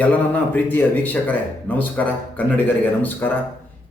ಎಲ್ಲ ನನ್ನ ಪ್ರೀತಿಯ ವೀಕ್ಷಕರೇ, ನಮಸ್ಕಾರ. ಕನ್ನಡಿಗರಿಗೆ ನಮಸ್ಕಾರ.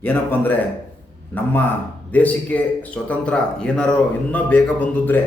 ಏನಪ್ಪ ಅಂದರೆ, ನಮ್ಮ ದೇಶಕ್ಕೆ ಸ್ವತಂತ್ರ ಏನಾರೋ ಇನ್ನೂ ಬೇಗ ಬಂದಿದ್ರೆ,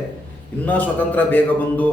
ಇನ್ನೂ ಸ್ವತಂತ್ರ ಬೇಗ ಬಂದು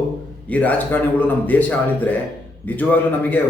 ಈ ರಾಜಕಾರಣಿಗಳು ನಮ್ಮ ದೇಶ ಆಳಿದ್ರೆ, ನಿಜವಾಗ್ಲೂ ನಮಗೆ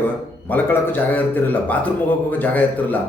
ಮಲ್ಕೊಳ್ಳೋಕ್ಕೂ ಜಾಗ ಇರ್ತಿರಲಿಲ್ಲ ಬಾತ್ರೂಮ್ ಹೋಗೋಕ್ಕೂ ಜಾಗ ಇರ್ತಿರಲಿಲ್ಲ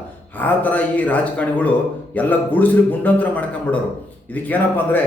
ಆ ಥರ ಈ ರಾಜಕಾರಣಿಗಳು ಎಲ್ಲ ಗುಡಿಸ್ರಿ ಗುಂಡಂತರ ಮಾಡ್ಕೊಂಬಿಡೋರು. ಇದಕ್ಕೇನಪ್ಪ ಅಂದರೆ,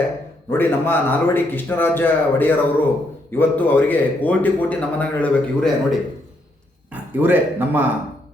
ನೋಡಿ ನಮ್ಮ ನಾಲ್ವಡಿ ಕೃಷ್ಣರಾಜ ಒಡೆಯರ್ ಅವರು ಇವತ್ತು ಅವರಿಗೆ ಕೋಟಿ ಕೋಟಿ ನಮನಗಳು ಹೇಳಬೇಕು. ಇವರೇ ನೋಡಿ ಇವರೇ ನಮ್ಮ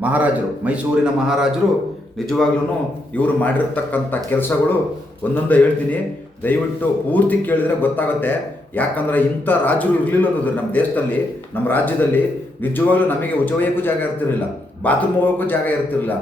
ಮಹಾರಾಜರು, ಮೈಸೂರಿನ ಮಹಾರಾಜರು. ನಿಜವಾಗ್ಲೂ ಇವರು ಮಾಡಿರ್ತಕ್ಕಂಥ ಕೆಲಸಗಳು ಒಂದೊಂದು ಹೇಳ್ತೀನಿ. ದಯವಿಟ್ಟು ಪೂರ್ತಿ ಕೇಳಿದರೆ ಗೊತ್ತಾಗುತ್ತೆ. ಯಾಕಂದ್ರೆ ಇಂಥ ರಾಜರು ಇರಲಿಲ್ಲ ಅನ್ನೋದು ನಮ್ಮ ದೇಶದಲ್ಲಿ, ನಮ್ಮ ರಾಜ್ಯದಲ್ಲಿ. ನಿಜವಾಗ್ಲೂ ನಮಗೆ ಉಜವಯ್ಯಕ್ಕೂ ಜಾಗ ಇರ್ತಿರಲಿಲ್ಲ, ಬಾತ್ರೂಮ್ ಹೋಗೋಕ್ಕೂ ಜಾಗ ಇರ್ತಿರಲಿಲ್ಲ,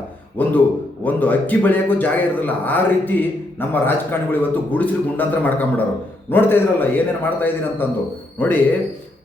ಒಂದು ಒಂದು ಅಕ್ಕಿ ಬೆಳೆಯೋಕ್ಕೂ ಜಾಗ ಇರ್ತಿರಲಿಲ್ಲ. ಆ ರೀತಿ ನಮ್ಮ ರಾಜಕಾರಣಿಗಳು ಇವತ್ತು ಗುಡಿಸಿರು ಗುಂಡಾಂತರ ಮಾಡ್ಕೊಂಬಿಡೋರು. ನೋಡ್ತಾ ಇದ್ರಲ್ಲ, ಏನೇನು ಮಾಡ್ತಾ ಇದ್ದೀನಿ ಅಂತಂದು. ನೋಡಿ,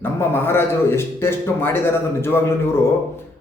ನಮ್ಮ ಮಹಾರಾಜರು ಎಷ್ಟೆಷ್ಟು ಮಾಡಿದ್ದಾರೆ ಅಂದ್ರೆ ನಿಜವಾಗ್ಲೂ ಇವರು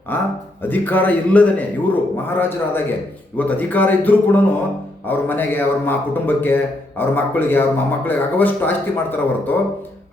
ಆ? ಅಧಿಕಾರ ಇಲ್ಲದೇ ಇವರು ಮಹಾರಾಜರಾದಾಗೆ. ಇವತ್ತು ಅಧಿಕಾರ ಇದ್ದರೂ ಕೂಡ ಅವ್ರ ಮನೆಗೆ, ಅವ್ರ ಮಾ ಕುಟುಂಬಕ್ಕೆ, ಅವ್ರ ಮಕ್ಕಳಿಗೆ, ಅವ್ರ ಮೊಮ್ಮಕ್ಕಳಿಗೆ ಆಗುವಷ್ಟು ಆಸ್ತಿ ಮಾಡ್ತಾರೆ ಹೊರತು.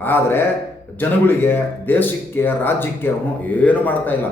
ಆದರೆ ಜನಗಳಿಗೆ, ದೇಶಕ್ಕೆ, ರಾಜ್ಯಕ್ಕೆ ಅವನು ಏನು ಮಾಡ್ತಾ ಇಲ್ಲ.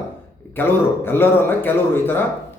ಕೆಲವರು, ಎಲ್ಲರೂ ಅಲ್ಲ, ಕೆಲವರು ಈ ಥರ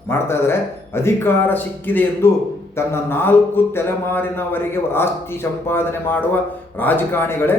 ಮಾಡ್ತಾ ಇದ್ದಾರೆ ಅಧಿಕಾರ ಸಿಕ್ಕಿದೆ ಎಂದು ತನ್ನ ನಾಲ್ಕು ತಲೆಮಾರಿನವರೆಗೆ ಆಸ್ತಿ ಸಂಪಾದನೆ ಮಾಡುವ ರಾಜಕಾರಣಿಗಳೇ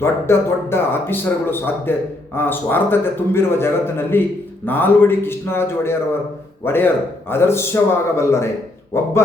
ದೊಡ್ಡ ದೊಡ್ಡ ಆಫೀಸರ್ಗಳು ಸಾಧ್ಯ ಸ್ವಾರ್ಥಕ್ಕೆ ತುಂಬಿರುವ ಜಗತ್ತಿನಲ್ಲಿ ನಾಲ್ವಡಿ ಕೃಷ್ಣರಾಜ ಒಡೆಯರ ಒಡೆಯರ್ ಆದರ್ಶವಾಗಬಲ್ಲರೆ. ಒಬ್ಬ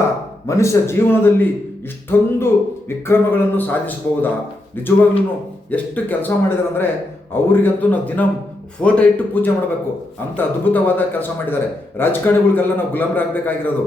ಮನುಷ್ಯ ಜೀವನದಲ್ಲಿ ಇಷ್ಟೊಂದು ವಿಕ್ರಮಗಳನ್ನು ಸಾಧಿಸಬಹುದಾ? ನಿಜವಾಗ್ಲೂ ಎಷ್ಟು ಕೆಲಸ ಮಾಡಿದಾರೆ ಅಂದರೆ ಅವರಿಗಂತೂ ನಾವು ದಿನ ಫೋಟೋ ಇಟ್ಟು ಪೂಜೆ ಮಾಡಬೇಕು. ಅಂತ ಅದ್ಭುತವಾದ ಕೆಲಸ ಮಾಡಿದ್ದಾರೆ ರಾಜಕಾರಣಿಗಳಿಗೆಲ್ಲ ನಾವು ಗುಲಾಮರಾಗಬೇಕಾಗಿರೋದು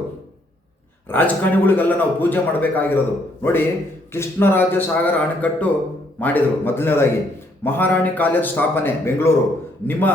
ರಾಜಕಾರಣಿಗಳಿಗೆಲ್ಲ ನಾವು ಪೂಜೆ ಮಾಡಬೇಕಾಗಿರೋದು. ನೋಡಿ, ಕೃಷ್ಣರಾಜ ಸಾಗರ ಅಣೆಕಟ್ಟು ಮಾಡಿದರು. ಮೊದಲನೇದಾಗಿ ಮಹಾರಾಣಿ ಕಾಲೇಜ್ ಸ್ಥಾಪನೆ, ಬೆಂಗಳೂರು. ನಿಮ್ಮ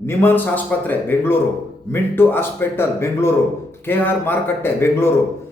ನಿಮನ್ಸ್ ಆಸ್ಪತ್ರೆ, Bengaluru. Minto hospital, Bengaluru. K R ಮಾರುಕಟ್ಟೆ, ಬೆಂಗಳೂರು.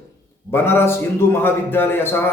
ಬನಾರಸ್ ಹಿಂದೂ ಮಹಾವಿದ್ಯಾಲಯ ಸಹ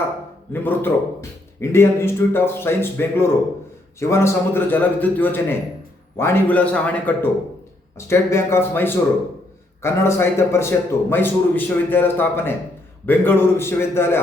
ನಿವೃತ್ತರು. Indian Institute of Science, Bengaluru. Shivanasamudra ಜಲವಿದ್ಯುತ್ ಯೋಜನೆ. ವಾಣಿ ವಿಳಾಸ ಅಣೆಕಟ್ಟು State Bank of Mysore. Kannada Sahitya Parishat, Mysore ವಿಶ್ವವಿದ್ಯಾಲಯ ಸ್ಥಾಪನೆ. ಬೆಂಗಳೂರು ವಿಶ್ವವಿದ್ಯಾಲಯ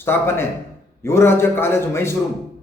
ಸ್ಥಾಪನೆ. ಯುವರಾಜ್ಯ ಕಾಲೇಜು ಮೈಸೂರು.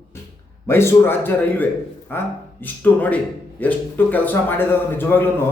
ಮೈಸೂರು ರಾಜ್ಯ ರೈಲ್ವೆ. ಹಾಂ ಇಷ್ಟು ನೋಡಿ. ಎಷ್ಟು ಕೆಲಸ ಮಾಡಿದ ನಿಜವಾಗ್ಲೂ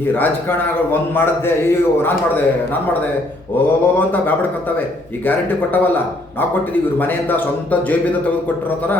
ಈ ರಾಜಕಾರಣ ಒಂದು ಮಾಡದ್ದೆ ಅಯ್ಯೋ ನಾನು ಮಾಡಿದೆ ನಾನು ಮಾಡಿದೆ ಓ ಅಂತ ಬ್ಯಾಬಡ್ಕೊತವೆ. ಈ ಗ್ಯಾರಂಟಿ ಕೊಟ್ಟವಲ್ಲ, ನಾವು ಕೊಟ್ಟಿದ್ದೀವಿ ಇವ್ರ ಮನೆಯಿಂದ ಸ್ವಂತ ಜೇಬಿಂದ ತೆಗೆದು ಕೊಟ್ಟಿರೋ ಥರ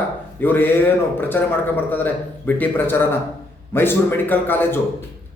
ಇವರು ಏನು ಪ್ರಚಾರ ಮಾಡ್ಕೊಂಡು ಬರ್ತಾ ಬಿಟ್ಟಿ ಪ್ರಚಾರನ. Mysore medical college,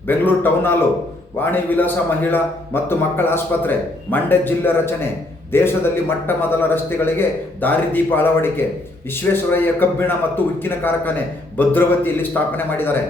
Bengaluru town hall, Vani Vilasa ಮಹಿಳಾ ಮತ್ತು ಮಕ್ಕಳ ಆಸ್ಪತ್ರೆ, ಮಂಡ್ಯ ಜಿಲ್ಲೆ ರಚನೆ ದೇಶದಲ್ಲಿ ಮೊಟ್ಟ ಮೊದಲ ರಸ್ತೆಗಳಿಗೆ ದಾರಿದೀಪ ಅಳವಡಿಕೆ. ವಿಶ್ವೇಶ್ವರಯ್ಯ ಕಬ್ಬಿಣ ಮತ್ತು ಉಕ್ಕಿನ ಕಾರ್ಖಾನೆ ಭದ್ರವತಿಯಲ್ಲಿ ಸ್ಥಾಪನೆ ಮಾಡಿದ್ದಾರೆ.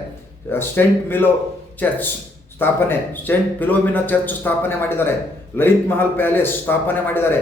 ಸೆಂಟ್ ಮಿಲೋ ಚರ್ಚ್ ಸ್ಥಾಪನೆ, ಸೆಂಟ್ ಫಿಲೋಮಿನಾ ಚರ್ಚ್ ಸ್ಥಾಪನೆ ಮಾಡಿದ್ದಾರೆ. ಲಲಿತ್ ಮಹಲ್ ಪ್ಯಾಲೇಸ್ ಸ್ಥಾಪನೆ ಮಾಡಿದ್ದಾರೆ.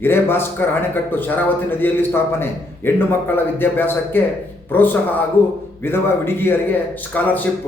ಹಿರೇಭಾಸ್ಕರ್ ಅಣೆಕಟ್ಟು ಶರಾವತಿ ನದಿಯಲ್ಲಿ ಸ್ಥಾಪನೆ. ಹೆಣ್ಣು ಮಕ್ಕಳ ವಿದ್ಯಾಭ್ಯಾಸಕ್ಕೆ ಪ್ರೋತ್ಸಾಹ ಹಾಗೂ ವಿಧವಾ ಹುಡುಗಿಯರಿಗೆ ಸ್ಕಾಲರ್ಶಿಪ್.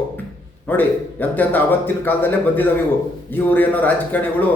ನೋಡಿ ಎಂತೆಂಥ ಅವತ್ತಿನ ಕಾಲದಲ್ಲೇ ಬಂದಿದ್ದಾವೆ ಇವು. ಇವರೇನೋ ರಾಜಕಾರಣಿಗಳು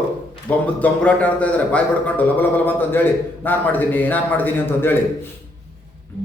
ಬೊಂಬ, ದೊಂಬರಾಟ ಆಡ್ತಾ ಇದ್ದಾರೆ ಬಾಯಿ ಬಡ್ಕೊಂಡು ಲಬ ಲಬಲಬ ಲಬ ಅಂತಂದೇಳಿ, ನಾನು ಮಾಡಿದ್ದೀನಿ ನಾನು ಮಾಡಿದ್ದೀನಿ ಅಂತಂದೇಳಿ.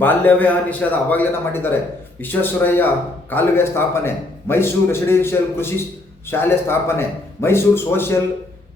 ಬಾಲ್ಯವೇ ನಿಷೇಧ ಅವಾಗಲೇನ ಮಾಡಿದ್ದಾರೆ. ವಿಶ್ವೇಶ್ವರಯ್ಯ ಕಾಲುವೆ ಸ್ಥಾಪನೆ, ಮೈಸೂರು ರೆಸಿಡೆನ್ಷಿಯಲ್ ಕೃಷಿ ಶಾಲೆ ಸ್ಥಾಪನೆ, ಮೈಸೂರು ಸೋಷಿಯಲ್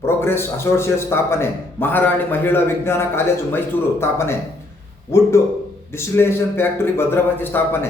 ಪ್ರೋಗ್ರೆಸ್ ಅಸೋಸಿಯೇಟ್ ಸ್ಥಾಪನೆ, ಮಹಾರಾಣಿ ಮಹಿಳಾ ವಿಜ್ಞಾನ ಕಾಲೇಜು ಮೈಸೂರು ಸ್ಥಾಪನೆ, ವುಡ್ ಡಿಸ್ಟಿಲೇಷನ್ ಫ್ಯಾಕ್ಟರಿ ಭದ್ರಾವತಿ ಸ್ಥಾಪನೆ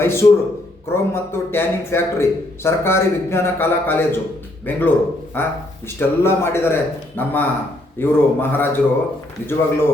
ಮೈಸೂರು ಕ್ರೋಮ್ ಮತ್ತು ಟ್ಯಾನಿಂಗ್ ಫ್ಯಾಕ್ಟರಿ ಸರ್ಕಾರಿ ವಿಜ್ಞಾನ ಕಲಾ ಕಾಲೇಜು ಬೆಂಗಳೂರು. ಹಾಂ ಇಷ್ಟೆಲ್ಲ ಮಾಡಿದ್ದಾರೆ ನಮ್ಮ ಇವರು ಮಹಾರಾಜರು. ನಿಜವಾಗ್ಲೂ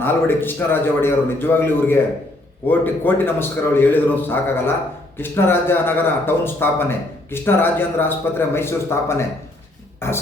ನಾಲ್ವಡಿ ಕೃಷ್ಣರಾಜ ಒಡೆಯರು ನಿಜವಾಗ್ಲೂ ಇವರಿಗೆ ಕೋಟಿ ಕೋಟಿ ನಮಸ್ಕಾರಗಳು ಹೇಳಿದ್ರು, ಸಾಕಾಗಲ್ಲ. ಕೃಷ್ಣರಾಜ ನಗರ ಟೌನ್ ಸ್ಥಾಪನೆ, ಕೃಷ್ಣರಾಜೇಂದ್ರ ಆಸ್ಪತ್ರೆ ಮೈಸೂರು ಸ್ಥಾಪನೆ.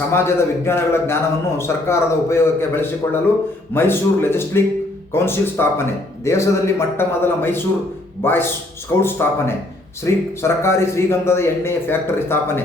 ಸಮಾಜದ ವಿಜ್ಞಾನಗಳ ಜ್ಞಾನವನ್ನು ಸರ್ಕಾರದ ಉಪಯೋಗಕ್ಕೆ ಬೆಳೆಸಿಕೊಳ್ಳಲು ಮೈಸೂರು ಲೆಜಿಸ್ಲಿಕ್ ಕೌನ್ಸಿಲ್ ಸ್ಥಾಪನೆ, ದೇಶದಲ್ಲಿ ಮೊಟ್ಟ ಮೊದಲ ಮೈಸೂರು ಬಾಯ್ಸ್ ಸ್ಕೌಟ್ ಸ್ಥಾಪನೆ. ಶ್ರೀ ಸರ್ಕಾರಿ ಶ್ರೀಗಂಧದ ಎಣ್ಣೆ ಫ್ಯಾಕ್ಟರಿ ಸ್ಥಾಪನೆ,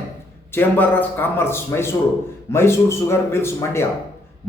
chamber of commerce, Mysuru Mysuru sugar mills Mandya,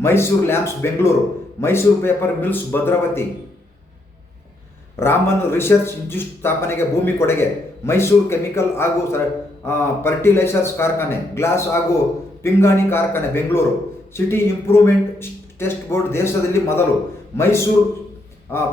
Mysuru lamps Bengaluru, Mysuru paper mills Bhadravati. Raman research institute ಸ್ಥಾಪನೆಗೆ ಭೂಮಿ ಕೊಡುಗೆ, ಮೈಸೂರು ಕೆಮಿಕಲ್ ಹಾಗೂ ಫರ್ಟಿಲೈಸರ್ಸ್ ಕಾರ್ಖಾನೆ, ಗ್ಲಾಸ್ ಹಾಗೂ ಪಿಂಗಾಣಿ ಕಾರ್ಖಾನೆ, Bengaluru. City improvement trust board ದೇಶದಲ್ಲಿ ಮೊದಲು, ಮೈಸೂರು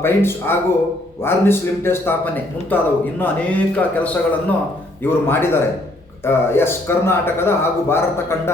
ಪೈಂಟ್ಸ್ ಹಾಗೂ ವಾರ್ನಿಸ್ ಲಿಮಿಟೆಡ್ ಸ್ಥಾಪನೆ ಮುಂತಾದವು. ಇನ್ನೂ ಅನೇಕ ಕೆಲಸಗಳನ್ನು ಇವರು ಮಾಡಿದ್ದಾರೆ. ಎಸ್ ಕರ್ನಾಟಕದ ಹಾಗೂ ಭಾರತ ಕಂಡ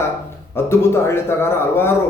ಅದ್ಭುತ ಆಡಳಿತಗಾರ ಹಲವಾರು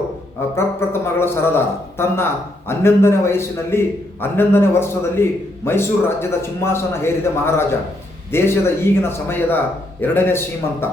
ಪ್ರಪ್ರಥಮಗಳ ಸರದಾರ. ತನ್ನ ಹನ್ನೊಂದನೇ ವಯಸ್ಸಿನಲ್ಲಿ, ಹನ್ನೊಂದನೇ ವರ್ಷದಲ್ಲಿ ಮೈಸೂರು ರಾಜ್ಯದ ಸಿಂಹಾಸನ ಹೇರಿದ ಮಹಾರಾಜ. ದೇಶದ ಈಗಿನ ಸಮಯದ ಎರಡನೇ ಶ್ರೀಮಂತ.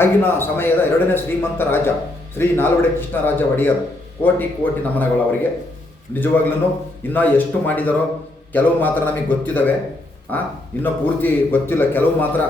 ಆಗಿನ ಸಮಯದ ಎರಡನೇ ಶ್ರೀಮಂತ ರಾಜ. ಶ್ರೀ ನಾಲ್ವಡೆ ಕೃಷ್ಣರಾಜ ಒಡೆಯರ್. ಕೋಟಿ ಕೋಟಿ ನಮನಗಳು ಅವರಿಗೆ. ನಿಜವಾಗ್ಲೂ ಇನ್ನೂ ಎಷ್ಟು ಮಾಡಿದಾರೋ ಕೆಲವು ಮಾತ್ರ ನಮಗೆ ಗೊತ್ತಿದ್ದಾವೆ ಇನ್ನೂ ಪೂರ್ತಿ ಗೊತ್ತಿಲ್ಲ. ಕೆಲವು ಮಾತ್ರ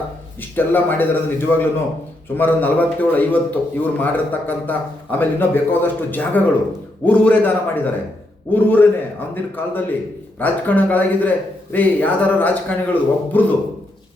ಇಷ್ಟೆಲ್ಲ ಮಾಡಿದಾರೆ ಅದು ನಿಜವಾಗ್ಲೂ ಸುಮಾರು ನಲವತ್ತೇಳು, ಐವತ್ತು ಇವ್ರು ಮಾಡಿರ್ತಕ್ಕಂಥ ಆಮೇಲೆ ಇನ್ನೂ ಬೇಕಾದಷ್ಟು ಜಾಗಗಳು ಊರೂರೇ ದಾನ ಮಾಡಿದ್ದಾರೆ ಊರೂರೇನೆ ಅಂದಿನ ಕಾಲದಲ್ಲಿ ರಾಜಕಾರಣಿಗಳಾಗಿದ್ರೆ, ರೀ, ಯಾವ್ದಾರ ರಾಜಕಾರಣಿಗಳು ಒಬ್ರದ್ದು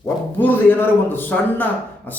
ಒಬ್ಬರದ್ದು ಏನಾರು ಒಂದು ಸಣ್ಣ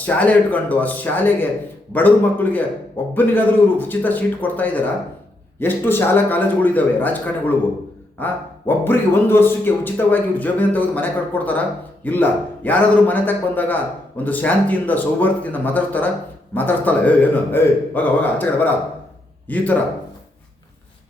ಶಾಲೆ ಇಟ್ಕೊಂಡು ಆ ಶಾಲೆಗೆ ಬಡವ್ರ ಮಕ್ಕಳಿಗೆ ಒಬ್ಬನಿಗಾದರೂ ಇವರು ಉಚಿತ ಸೀಟ್ ಕೊಡ್ತಾ ಇದ್ದಾರಾ? ಎಷ್ಟು ಶಾಲಾ ಕಾಲೇಜುಗಳು ಇದ್ದಾವೆ ರಾಜಕಾರಣಿಗಳಿಗೂ. ಆ ಒಬ್ಬರಿಗೆ ಒಂದು ವರ್ಷಕ್ಕೆ ಉಚಿತವಾಗಿ ಇವ್ರು ಜಮೀನು ತೆಗೆದು ಮನೆ ಕಟ್ಕೊಡ್ತಾರ? ಇಲ್ಲ. ಯಾರಾದರೂ ಮನೆ ತಕ್ಕ ಬಂದಾಗ ಒಂದು ಶಾಂತಿಯಿಂದ ಸೌಭಾಗ್ಯದಿಂದ ಮಾತಾಡ್ತಾರ? ಮಾತಾಡ್ತಾಳೆ, ಏ, ಏನು? ಏ, ಹೋಗ ಹೋಗ, ಆಚೆ ಬರ. ಈ ಥರ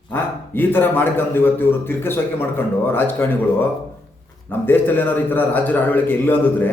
ಆ, ಈ ಥರ ಮಾಡ್ಕೊಂಡು ಇವತ್ತು ಇವರು ತಿರ್ಕಸೋಕೆ ಮಾಡ್ಕೊಂಡು ರಾಜಕಾರಣಿಗಳು ನಮ್ಮ ದೇಶದಲ್ಲಿ ಏನಾದ್ರು ಈ ಥರ ರಾಜ್ಯದ ಆಡಳಿಕೆ ಇಲ್ಲ ಅಂದಿದ್ರೆ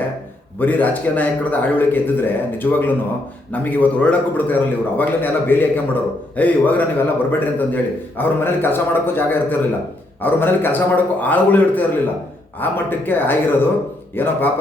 ಬರೀ ರಾಜಕೀಯ ನಾಯಕರದ ಆಳ್ವಳಿಕೆ ಎದ್ದಿದ್ರೆ ನಿಜವಾಗ್ಲೂ ನಮಗೆ ಇವತ್ತು ಹೊರಡಕ್ಕೂ ಬಿಡ್ತಾ ಇರಲಿಲ್ಲ ಇವರು. ಅವಾಗಲೇ ಎಲ್ಲ ಬೇಲಿ ಹಾಕೊಂಬಿಡೋರು ಏಯ್, ಇವಾಗ ನೀವೆಲ್ಲ ಬರಬೇಡ್ರಿ ಅಂತಂದೇಳಿ ಅವ್ರ ಮನೇಲಿ ಕೆಲಸ ಮಾಡೋಕ್ಕೂ ಜಾಗ ಇರ್ತಿರಲಿಲ್ಲ. ಅವ್ರ ಮನೇಲಿ ಕೆಲಸ ಮಾಡೋಕ್ಕೂ ಆಳುಗಳು ಇಡ್ತಾ ಇರಲಿಲ್ಲ ಆ ಮಟ್ಟಕ್ಕೆ ಆಗಿರೋದು ಏನೋ ಪಾಪ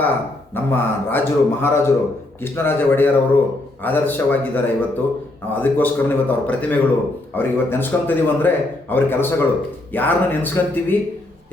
ನಮ್ಮ ರಾಜರು, ಮಹಾರಾಜರು, ಕೃಷ್ಣರಾಜ ಒಡೆಯರ್ ಅವರು ಆದರ್ಶವಾಗಿದ್ದಾರೆ ಇವತ್ತು. ನಾವು ಅದಕ್ಕೋಸ್ಕರ ಇವತ್ತು ಅವ್ರ ಪ್ರತಿಮೆಗಳು ಅವ್ರಿಗೆ ಇವತ್ತು ನೆನೆಸ್ಕೊಂತಿದೀವಿ ಅಂದರೆ ಅವ್ರ ಕೆಲಸಗಳು. ಯಾರನ್ನ ನೆನೆಸ್ಕೊಂತೀವಿ?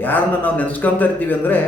ಯಾರನ್ನ ನಾವು ನೆನೆಸ್ಕೊಂತ ಇರ್ತೀವಿ ಅಂದರೆ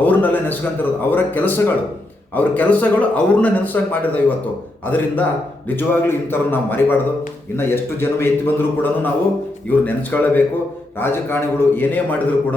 ಅವ್ರನ್ನೆಲ್ಲ ನೆನೆಸ್ಕೊಂತಿರೋದು. ಅವರ ಕೆಲಸಗಳು. ಅವ್ರ ಕೆಲಸಗಳು ಅವ್ರನ್ನ ನೆನೆಸಂಗೆ ಮಾಡಿರ್ತಾವೆ ಇವತ್ತು. ಅದರಿಂದ ನಿಜವಾಗ್ಲೂ ಇಂಥವ್ರನ್ನ ನಾವು ಮರಿಬಾರ್ದು. ಇನ್ನು ಎಷ್ಟು ಜನ್ಮ ಎತ್ತಿ ಬಂದರೂ ಕೂಡ ನಾವು ಇವ್ರು ನೆನೆಸ್ಕೊಳ್ಳೇಬೇಕು ರಾಜಕಾರಣಿಗಳು ಏನೇ ಮಾಡಿದರೂ ಕೂಡ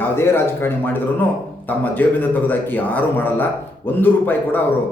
ಯಾವುದೇ ರಾಜಕಾರಣಿ ಮಾಡಿದ್ರು ತಮ್ಮ ಜೇಬಿಂದ ತೆಗೆದಾಕಿ ಯಾರೂ ಮಾಡಲ್ಲ. ಒಂದು ರೂಪಾಯಿ ಕೂಡ ಅವರು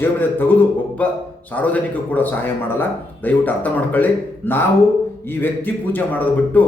ಜೇಬಿಂದ ತೆಗೆದು ಒಬ್ಬ ಸಾರ್ವಜನಿಕ ಕೂಡ ಸಹಾಯ ಮಾಡಲ್ಲ. ದಯವಿಟ್ಟು ಅರ್ಥ ಮಾಡ್ಕೊಳ್ಳಿ. ನಾವು ಈ ವ್ಯಕ್ತಿ ಪೂಜೆ ಮಾಡೋದು ಬಿಟ್ಟು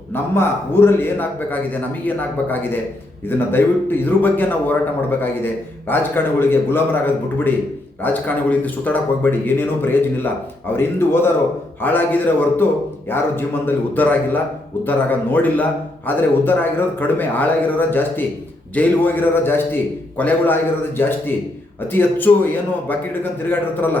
ನಮ್ಮ ಊರಲ್ಲಿ ಏನಾಗಬೇಕಾಗಿದೆ ನಮಗೇನಾಗಬೇಕಾಗಿದೆ ಇದನ್ನು ದಯವಿಟ್ಟು ಇದ್ರ ಬಗ್ಗೆ ನಾವು ಹೋರಾಟ ಮಾಡಬೇಕಾಗಿದೆ. ರಾಜಕಾರಣಿಗಳಿಗೆ ಗುಲಾಮರಾಗೋದು ಬಿಟ್ಬಿಡಿ. ರಾಜಕಾರಣಿಗಳಿಂದ ಸುತ್ತಾಡಕ್ಕೆ ಹೋಗಬೇಡಿ. ಏನೇನೂ ಪ್ರಯೋಜನ ಇಲ್ಲ. ಅವ್ರು ಹಿಂದೆ ಹೋದಾರೋ ಹಾಳಾಗಿದ್ರೆ ಹೊರತು ಯಾರು ಜೀವನದಲ್ಲಿ ಉದ್ಧಾರ ಆಗಿಲ್ಲ. ಉದ್ಧಾರ ಆಗೋದು ನೋಡಿಲ್ಲ. ಆದರೆ ಉದ್ಧಾರ ಆಗಿರೋದು ಕಡಿಮೆ. ಹಾಳಾಗಿರೋರ ಜಾಸ್ತಿ. ಜೈಲಿಗೆ ಹೋಗಿರೋರ ಜಾಸ್ತಿ. ಕೊಲೆಗಳಾಗಿರೋದು ಜಾಸ್ತಿ. ಅತಿ ಹೆಚ್ಚು ಏನು ಬಾಕಿ ಹಿಡ್ಕೊಂಡು ತಿರುಗಾಡಿರ್ತಾರಲ್ಲ,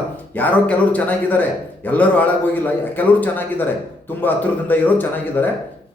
ಯಾರೋ ಕೆಲವರು ಚೆನ್ನಾಗಿದ್ದಾರೆ. ಎಲ್ಲರೂ ಹಾಳಾಗಿ ಹೋಗಿಲ್ಲ. ಕೆಲವರು ಚೆನ್ನಾಗಿದ್ದಾರೆ. ತುಂಬ ಹತ್ತಿರದಿಂದ ಇರೋರು ಚೆನ್ನಾಗಿದ್ದಾರೆ.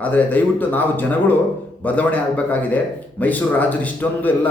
ಆದರೆ ದಯವಿಟ್ಟು ನಾವು ಜನಗಳು ಬದಲಾವಣೆ ಆಗಬೇಕಾಗಿದೆ. ಮೈಸೂರು ರಾಜರು ಇಷ್ಟೊಂದು ಎಲ್ಲ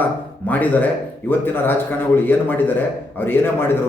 ಮಾಡಿದ್ದಾರೆ. ಇವತ್ತಿನ ರಾಜಕಾರಣಿಗಳು ಏನು ಮಾಡಿದ್ದಾರೆ, ಅವ್ರು ಏನೇ ಮಾಡಿದ್ರು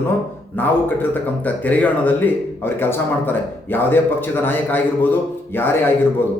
ನಾವು ಕಟ್ಟಿರತಕ್ಕಂಥ ತೆರಿಗೆ ಹಣದಲ್ಲಿ ಅವ್ರು ಕೆಲಸ ಮಾಡ್ತಾರೆ. ಯಾವುದೇ ಪಕ್ಷದ ನಾಯಕ ಆಗಿರ್ಬೋದು, ಯಾರೇ ಆಗಿರ್ಬೋದು,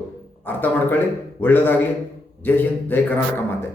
ಅರ್ಥ ಮಾಡ್ಕೊಳ್ಳಿ. ಒಳ್ಳೆಯದಾಗಲಿ ಜೈ ಹಿಂದ್, ಜೈ ಕರ್ನಾಟಕ ಮಾತೆ.